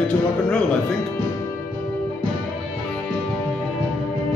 get to rock and roll, I think.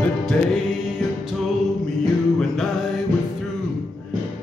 The day you told me you and I were through,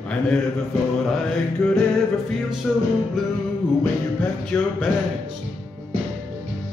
I never thought I could ever feel so blue when you packed your bags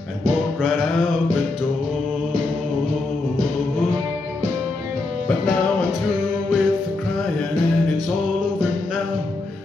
and walked right out the door. But now I'm through with the crying and it's all over now.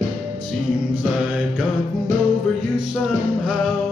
It seems I've gotten over you somehow.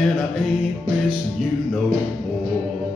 And I ain't missing you no more.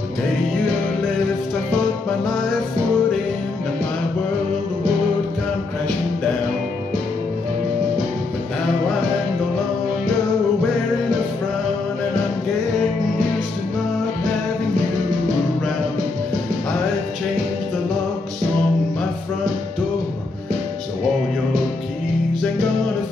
The day you left, I thought my life would end and my world would come crashing down. But now I'm no longer wearing a frown and I'm getting used to not having you around. I've changed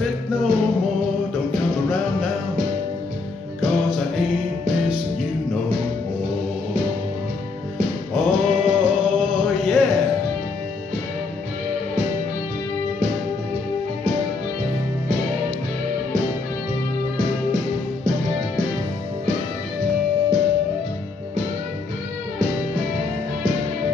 ain't no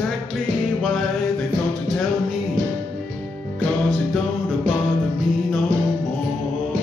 exactly why they thought to tell me. Cause it don't bother me no more.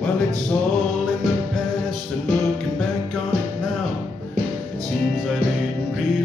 Well, it's all in the past, and looking back on it now, it seems I didn't really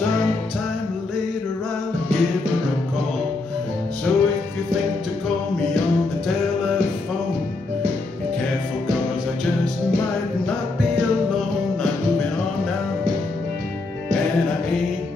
sometime later I'll give her a call. So if you think to call me on the telephone, be careful cause I just might not be alone. I'm moving on now, and I ain't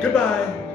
Goodbye.